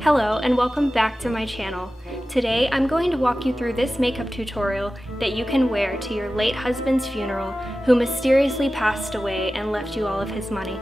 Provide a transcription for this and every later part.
Hello and welcome back to my channel. Today I'm going to walk you through this makeup tutorial that you can wear to your late husband's funeral who mysteriously passed away and left you all of his money.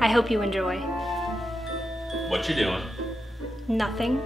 I hope you enjoy. What you doing? Nothing.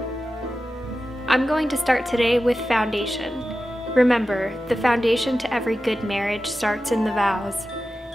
I'm going to start today with foundation. Remember, the foundation to every good marriage starts in the vows.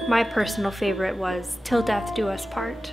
My personal favorite was Till Death Do Us Part.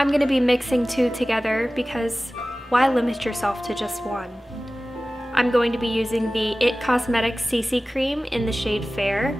I'm going to be mixing two together because why limit yourself to just one? I'm going to be using the IT Cosmetics CC Cream in the shade Fair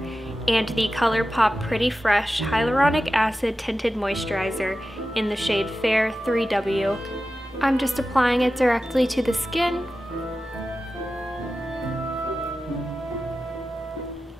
and the ColourPop Pretty Fresh Hyaluronic Acid Tinted Moisturizer in the shade Fair 3W. I'm just applying it directly to the skin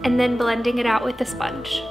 and then blending it out with a sponge.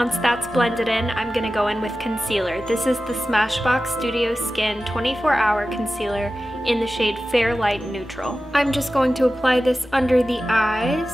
Once that's blended in, I'm gonna go in with concealer. This is the Smashbox Studio Skin 24 Hour Concealer in the shade Fair Light Neutral. I'm just going to apply this under the eyes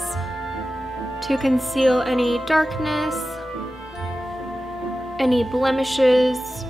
to conceal any darkness, any blemishes,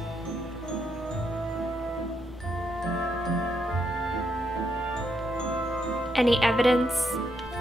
any evidence,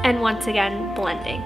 and once again, blending.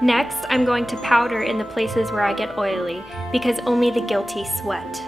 Next, I'm going to powder in the places where I get oily, because only the guilty sweat.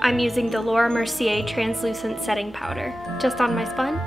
I'm using the Laura Mercier Translucent Setting Powder, just on my spun.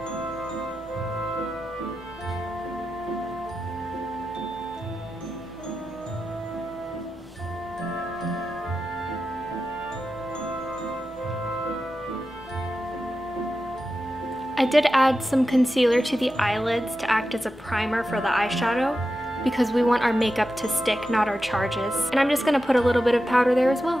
I did add some concealer to the eyelids to act as a primer for the eyeshadow because we want our makeup to stick, not our charges. And I'm just gonna put a little bit of powder there as well.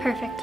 Perfect.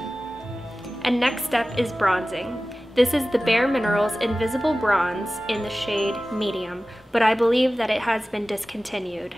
And next step is bronzing. This is the Bare Minerals Invisible Bronze in the shade Medium, but I believe that it has been discontinued.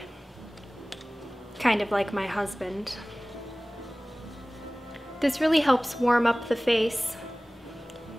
Kind of like my husband. This really helps warm up the face.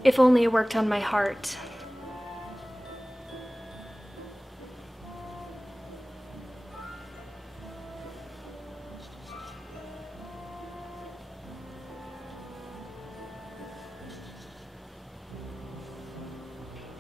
If only it worked on my heart.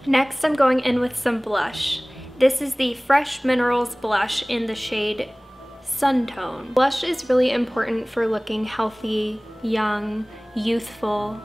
Next, I'm going in with some blush. This is the Fresh Minerals blush in the shade Sun Tone. Blush is really important for looking healthy, young, youthful.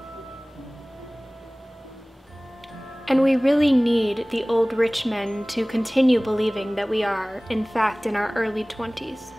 And we really need the old rich men to continue believing that we are, in fact, in our early 20s.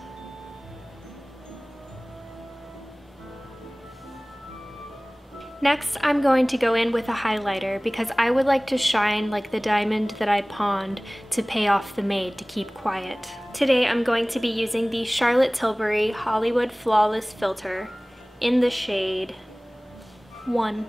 Next, I'm going to go in with a highlighter because I would like to shine like the diamond that I pawned to pay off the maid to keep quiet. Today, I'm going to be using the Charlotte Tilbury Hollywood Flawless Filter in the shade 1.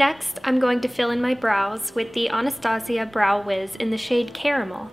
Next, I'm going to fill in my brows with the Anastasia Brow Wiz in the shade Caramel.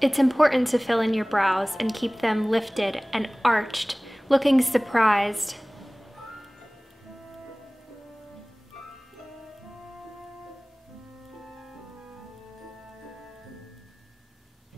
It's important to fill in your brows and keep them lifted and arched, looking surprised.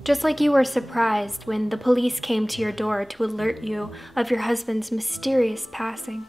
Just like you were surprised when the police came to your door to alert you of your husband's mysterious passing.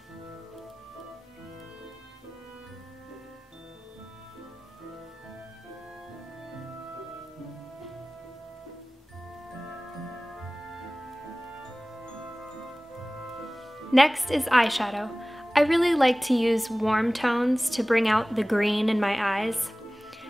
Next is eyeshadow. I really like to use warm tones to bring out the green in my eyes.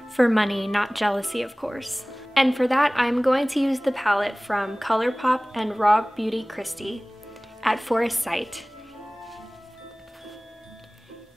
For money, not jealousy, of course. And for that, I'm going to use the palette from ColourPop and Raw Beauty Kristi at Forest Sight.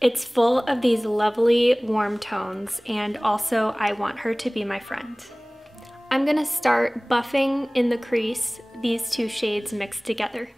It's full of these lovely warm tones and also I want her to be my friend. I'm gonna start buffing in the crease these two shades mixed together.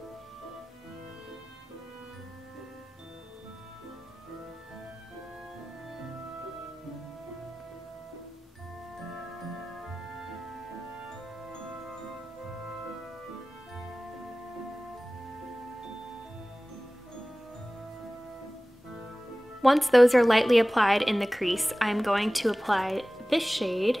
Once those are lightly applied in the crease, I'm going to apply this shade.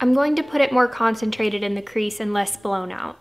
I'm going to put it more concentrated in the crease and less blown out.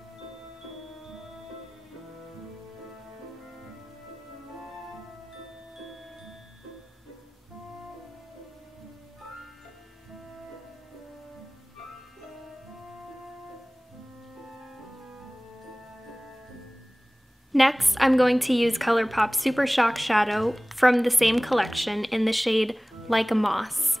Next, I'm going to use ColourPop Super Shock Shadow from the same collection in the shade Like a Moss.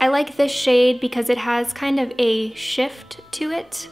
I like this shade because it has kind of a shift to it.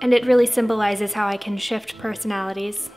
And it really symbolizes how I can shift personalities.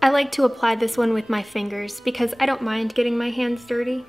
I like to apply this one with my fingers because I don't mind getting my hands dirty.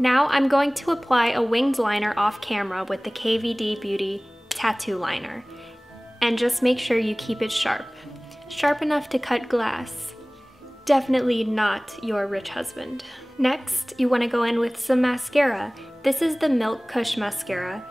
Now I'm going to apply a winged liner off camera with the KVD Beauty Tattoo Liner. And just make sure you keep it sharp. Sharp enough to cut glass. Definitely not your rich husband. Next, you want to go in with some mascara. This is the Milk Kush Mascara.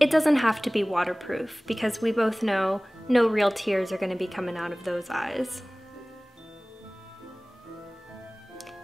It doesn't have to be waterproof because we both know no real tears are going to be coming out of those eyes.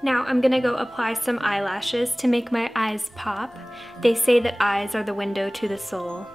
Now I'm gonna go apply some eyelashes to make my eyes pop. They say that eyes are the window to the soul,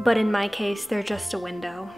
but in my case, they're just a window.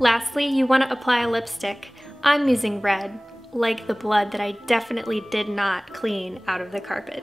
Lastly, you wanna apply a lipstick. I'm using red, like the blood that I definitely did not clean out of the carpet.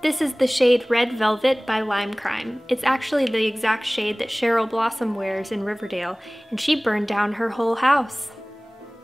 This is the shade Red Velvet by Lime Crime. It's actually the exact shade that Cheryl Blossom wears in Riverdale, and she burned down her whole house.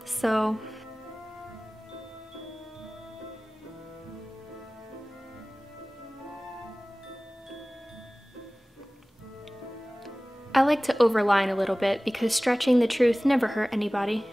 So, I like to overline a little bit because stretching the truth never hurt anybody.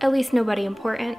At least nobody important.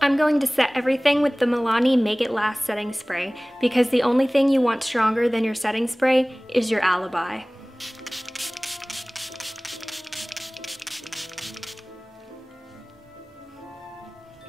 I'm going to set everything with the Milani Make It Last setting spray because the only thing you want stronger than your setting spray is your alibi.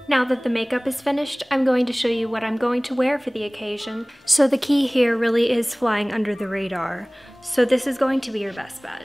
Now that the makeup is finished, I'm going to show you what I'm going to wear for the occasion. So the key here really is flying under the radar. So this is going to be your best bet.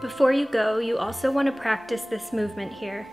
Before you go, you also want to practice this movement here.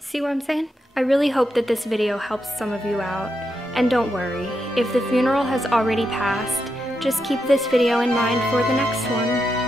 See what I'm saying? I really hope that this video helps some of you out. And don't worry, if the funeral has already passed, just keep this video in mind for the next one.